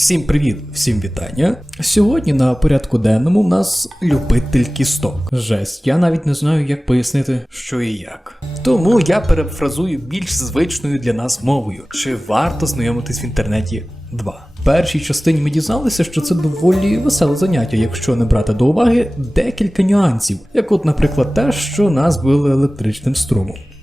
Всім привіт, всім вітання. Сьогодні на порядку денному в нас любитель кісток. Жесть, я навіть не знаю, як пояснити, що і як. Тому я перефразую більш звичною для нас мовою. Чи варто знайомитись в інтернеті 2. В першій частині ми дізналися, що це доволі веселе заняття, якщо не брати до уваги декілька нюансів, як от, наприклад, те, що нас били електричним струмом.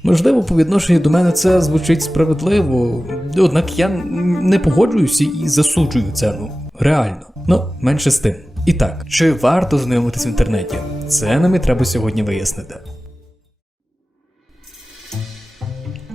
Можливо, по відношенню до мене це звучить справедливо, однак я не погоджуюся і засуджую це, ну, реально. Ну, менше з тим. І так, чи варто знайомитись в інтернеті? Це нам треба сьогодні вияснити.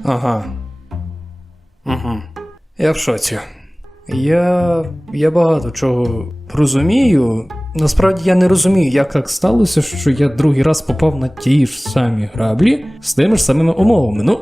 Ага. Угу. Я в шоці. Я. я багато чого розумію. Насправді я не розумію, як так сталося, що я другий раз попав на ті ж самі граблі з тими ж самими умовами. Ну,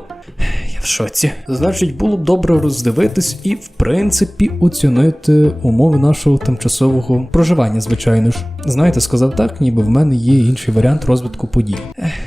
я в шоці. Значить, було б добре роздивитись і, в принципі, оцінити умови нашого тимчасового проживання, звичайно ж. Знаєте, сказав так, ніби в мене є інший варіант розвитку подій.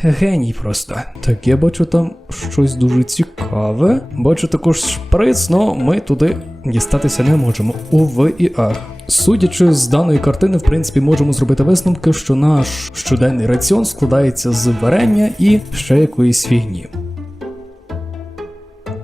Геній просто. Так, я бачу там щось дуже цікаве. Бачу також шприц, но ми туди дістатися не можемо. Уви і ах. Судячи з даної картини, в принципі, можемо зробити висновки, що наш щоденний раціон складається з варення і ще якоїсь фігні.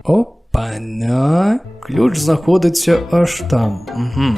Опана. Ключ знаходиться аж там. Угу.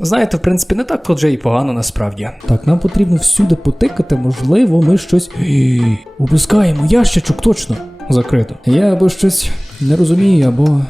Знаєте, в принципі, не так вже і погано насправді. Так, нам потрібно всюди потикати, можливо, ми щось. Опускаємо ящичок точно. Закрито. Я або щось не розумію, або.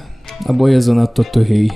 або я занадто тугий.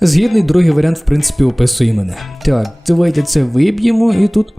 Згідний другий варіант, в принципі, описує мене. Так, давайте це виб'ємо і тут.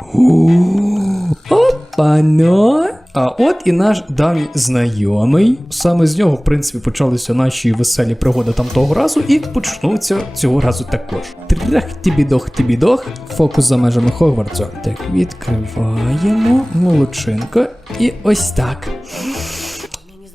Опано! А от і наш давній знайомий. Саме з нього, в принципі, почалися наші веселі пригоди там того разу, і почнуться цього разу також. Трах тібідох тібідох. Фокус за межами Хогвартсу. Так, відкриваємо. Молодчинка. І ось так.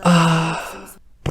А.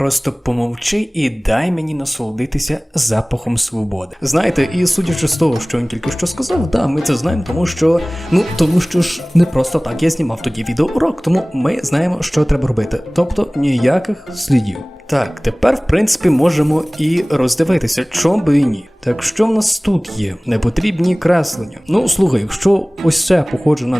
Просто помовчи і дай мені насолодитися запахом свободи. Знаєте, і судячи з того, що він тільки що сказав, да, ми це знаємо, тому що ну тому що ж не просто так я знімав тоді відеоурок, тому ми знаємо, що треба робити. Тобто ніяких слідів. Так, тепер, в принципі, можемо і роздивитися, чом би і ні. Так що в нас тут є? Непотрібні креслення. Ну, слухай, якщо ось це похоже на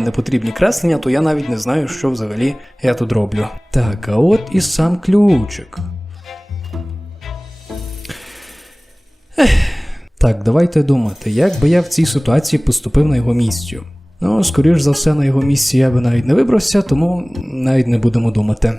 непотрібні креслення, то я навіть не знаю, що взагалі я тут роблю. Так, а от і сам ключик. Ех. Так, давайте думати, як би я в цій ситуації поступив на його місці. Ну, скоріш за все, на його місці я би навіть не вибрався, тому навіть не будемо думати.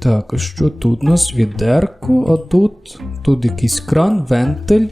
Так, що тут у нас? Відерку, а тут. Тут якийсь кран, вентиль.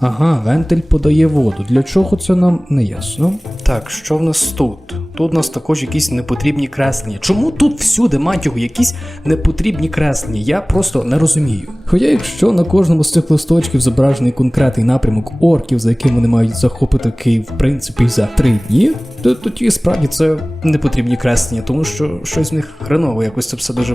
Ага, вентиль подає воду. Для чого це нам не ясно? Так, що в нас тут? Тут у нас також якісь непотрібні креслення. Чому тут всюди, мать якісь непотрібні креслення? Я просто не розумію. Хоча якщо на кожному з цих листочків зображений конкретний напрямок орків, за яким вони мають захопити Київ, в принципі, за три дні, то тоді справді це непотрібні креслення, тому що щось в них хреново якось це все дуже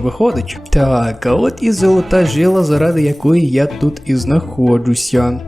виходить. Так, а от і золота жила, заради якої я тут і знаходжуся.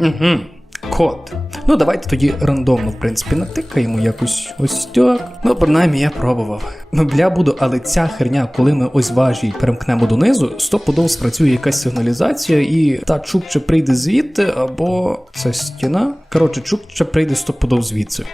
Угу. Код. Ну, давайте тоді рандомно, в принципі, натикаємо якось ось так. Ну, принаймні, я пробував. Ну, бля буду, але ця херня, коли ми ось важі перемкнемо донизу, стопудово спрацює якась сигналізація, і та чукче прийде звідти, або це стіна. Коротше, чукче прийде стопудов звідси.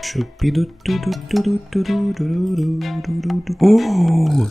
О,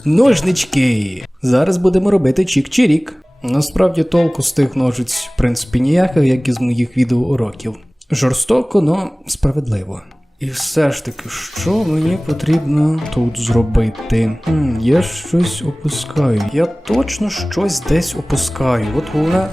ножнички! Зараз будемо робити чік-чирік. Насправді толку з тих ножиць, в принципі, ніяких, як із моїх відеоуроків. Жорстоко, но справедливо. І все ж таки, що мені потрібно тут зробити? Хм, я щось опускаю. Я точно щось десь опускаю. От головне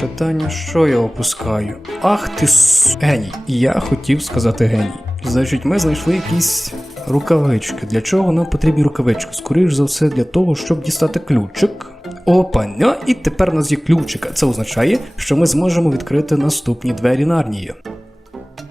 питання, що я опускаю? Ах ти с... геній. Я хотів сказати геній. Значить, ми знайшли якісь рукавички. Для чого нам потрібні рукавички? Скоріш за все, для того, щоб дістати ключик. Опаня, і тепер у нас є ключик. Це означає, що ми зможемо відкрити наступні двері Нарнії.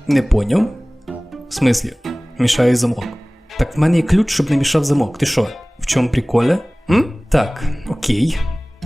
Не поняв? В смислі, мішає замок. Так в мене є ключ, щоб не мішав замок. Ти що? В чому приколя? М? Так, окей.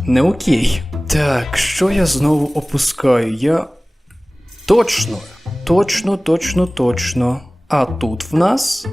Не окей. Так, що я знову опускаю? Я. Точно, точно, точно, точно. А тут в нас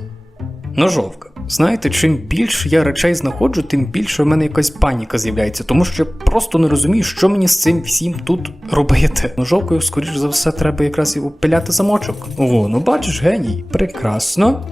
ножовка. Знаєте, чим більше я речей знаходжу, тим більше в мене якась паніка з'являється, тому що я просто не розумію, що мені з цим всім тут робити. Ножовкою, скоріш за все, треба якраз і опиляти замочок. О, ну бачиш, геній. Прекрасно.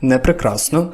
Не прекрасно.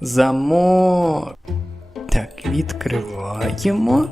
Замок. Так, відкриваємо.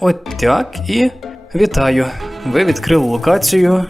От так і вітаю. Ви відкрили локацію.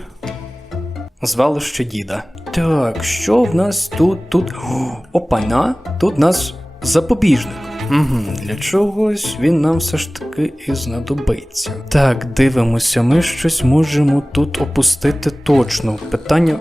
Звалище діда. Так, що в нас тут? Тут. О, опана, тут в нас запобіжник. Угу, для чогось він нам все ж таки і знадобиться. Так, дивимося, ми щось можемо тут опустити точно. Питання.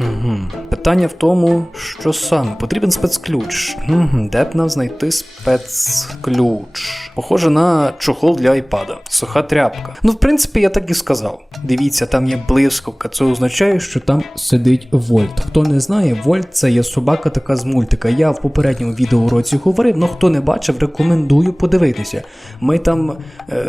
Угу. Питання в тому, що саме потрібен спецключ. Угу. Де б нам знайти спецключ? Похоже на чохол для айпада. Суха тряпка. Ну, в принципі, я так і сказав. Дивіться, там є блискавка. Це означає, що там сидить Вольт. Хто не знає, Вольт це є собака така з мультика. Я в попередньому відеоуроці говорив, але хто не бачив, рекомендую подивитися. Ми там е,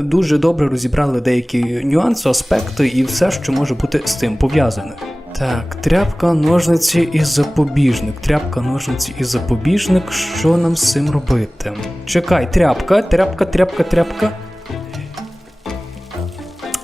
дуже добре розібрали деякі нюанси, аспекти і все, що може бути з цим пов'язане. Так, тряпка, ножниці і запобіжник. Тряпка, ножниці і запобіжник. Що нам з цим робити? Чекай, тряпка, тряпка, тряпка, тряпка.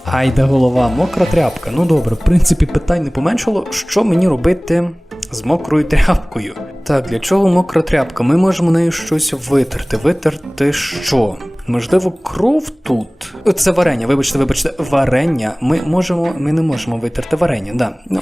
Айда голова, мокра тряпка. Ну добре, в принципі, питань не поменшало. Що мені робити з мокрою тряпкою? Так, для чого мокра тряпка? Ми можемо нею щось витерти. Витерти що? Можливо, кров тут. Це варення, вибачте, вибачте, варення. Ми можемо, ми не можемо витерти варення, да. Ну,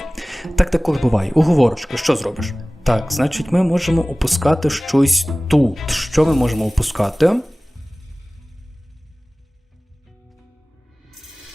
так деколи буває. Уговорочка, що зробиш? Так, значить, ми можемо опускати щось тут. Що ми можемо опускати?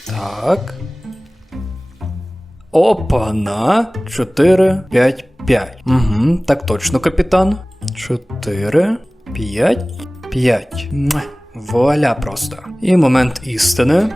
Так. Опана. 4, 5, 5. Угу, так точно, капітан. 4, 5, 5. Вуаля просто. І момент істини.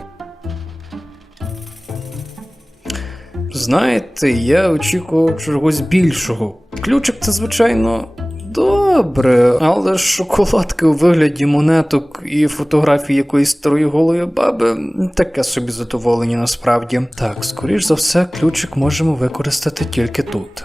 Знаєте, я очікував чогось більшого. Ключик це, звичайно, добре, але шоколадки у вигляді монеток і фотографії якоїсь старої голої баби таке собі задоволення насправді. Так, скоріш за все, ключик можемо використати тільки тут.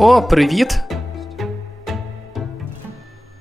О, привіт!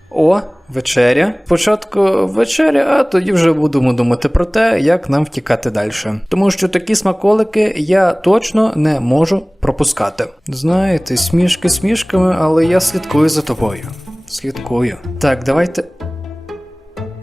О, вечеря. Спочатку вечеря, а тоді вже будемо думати про те, як нам втікати далі. Тому що такі смаколики я точно не можу пропускати. Знаєте, смішки смішками, але я слідкую за тобою. Слідкую. Так, давайте.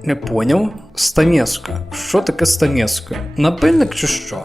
Не поняв. Стамеска. Що таке стамеска? Напильник чи що?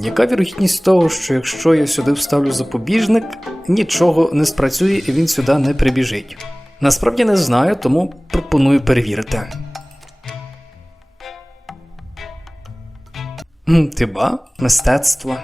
Яка вірогідність того, що якщо я сюди вставлю запобіжник, нічого не спрацює і він сюди не прибіжить? Насправді не знаю, тому пропоную перевірити. М, Ти ба? Мистецтво.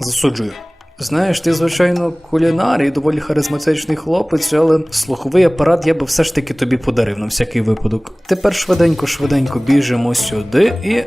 Засуджую. Знаєш, ти, звичайно, кулінар і доволі харизматичний хлопець, але слуховий апарат я би все ж таки тобі подарив на всякий випадок. Тепер швиденько-швиденько біжимо сюди і.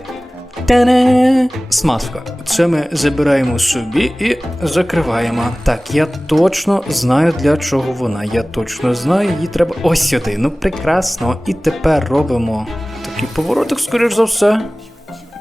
Та-да! Смазка. Це ми забираємо собі і закриваємо. Так, я точно знаю для чого вона. Я точно знаю, її треба ось сюди. Ну прекрасно. І тепер робимо такий поворотик, скоріш за все.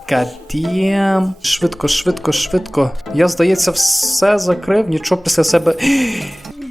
Кадіям. Швидко, швидко, швидко. Я, здається, все закрив, нічого після себе.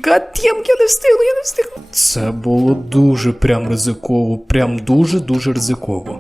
Гадєм, я не встигну, я не встигну. Це було дуже прям ризиково, прям дуже-дуже ризиково.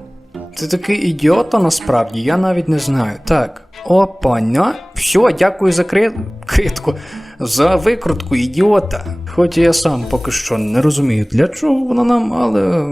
Ти такий ідіота насправді, я навіть не знаю. Так, опаня. Все, дякую за кри... критку, за викрутку ідіота. Хоч я сам поки що не розумію, для чого вона нам, але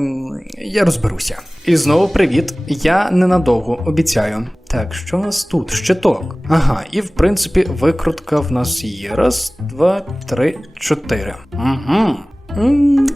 я розберуся. І знову привіт. Я ненадовго обіцяю. Так, що у нас тут? Щиток. Ага, і в принципі викрутка в нас є. Раз, два, три, чотири. Угу.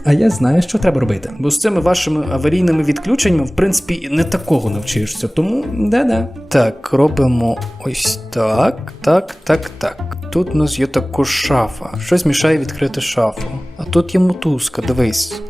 А я знаю, що треба робити. Бо з цими вашими аварійними відключеннями, в принципі, не такого навчишся. Тому да-да. Так, робимо ось так, так, так, так. Тут у нас є також шафа. Щось мішає відкрити шафу. А тут є мотузка, дивись.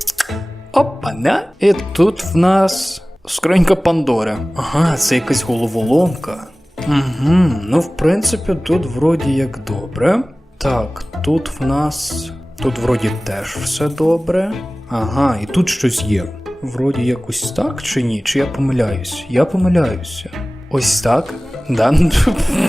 Опа-на! І тут в нас скринька Пандори. Ага, це якась головоломка. Угу, ну в принципі, тут вроді як добре. Так, тут в нас. Тут вроді теж все добре. Ага, і тут щось є. Вроді якось так чи ні? Чи я помиляюсь? Я помиляюся. Ось так? Да?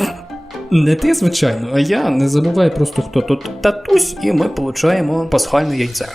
Не ти, звичайно, а я не забувай просто хто тут татусь, і ми получаємо пасхальне яйце.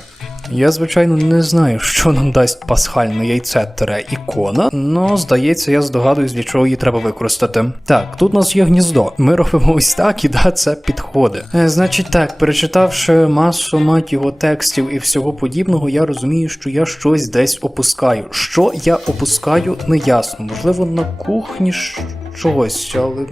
Я, звичайно, не знаю, що нам дасть пасхальне яйце тере ікона, але здається, я здогадуюсь, для чого її треба використати. Так, тут у нас є гніздо. Ми робимо ось так, і да, це підходить. Е, значить так, перечитавши масу мать його текстів і всього подібного, я розумію, що я щось десь опускаю. Що я опускаю, не ясно. Можливо, на кухні щ- чогось, але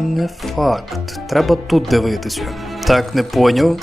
не факт. Треба тут дивитися. Так, не поняв.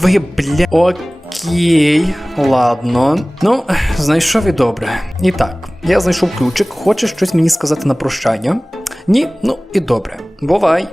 Ви, бля. Окей, ладно. Ну, знайшов і добре. І так, я знайшов ключик. Хочеш щось мені сказати на прощання? Ні, ну і добре. Бувай.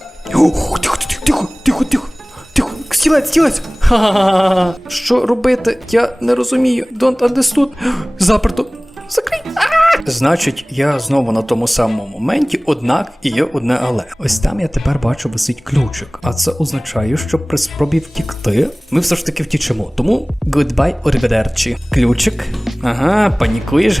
Тихо, тихо, тихо, тихо, тихо. Тихо, стілець, стілець! Ха-ха-ха. Що робити? Я не розумію. Don't understood. Заперто. Закрий. А! Значить, я знову на тому самому моменті, однак і є одне але. Ось там я тепер бачу висить ключик. А це означає, що при спробі втікти ми все ж таки втічемо. Тому goodbye, arrivederci. Ключик. Ага, панікуєш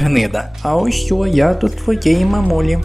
гнида. А ось що, я тут твоєї мамолі.